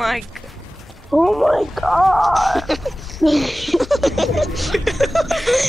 my. Oh my god.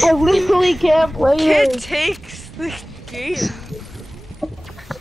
I literally can't play it. Kid this. takes the game.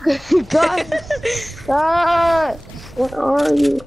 Guys, God, what are you?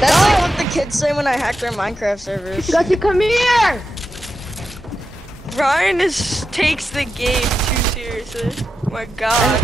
That's like what the kids say when I hack their Minecraft servers. Gussie, come here! Ryan is takes the game too seriously. Oh my God.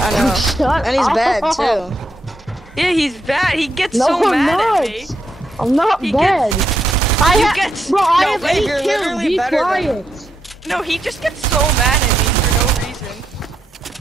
I know. Shut And he's bad too. Yeah, he's bad. He gets No, so I'm mad not. at me. I'm not He bad. gets- I you ha- get- bro, I no, have wait, eight kills. literally Be better than quiet. No, he just gets so mad at me for no reason.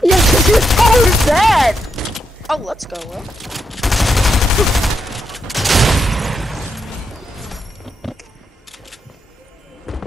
Yeah, 'cause you're so bad. Oh, let's go, Will.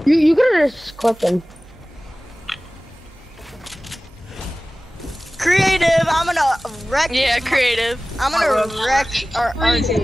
You you could have just clip him. Creative, I'm gonna wreck. Yeah, creative. I'm gonna wreck our, our team.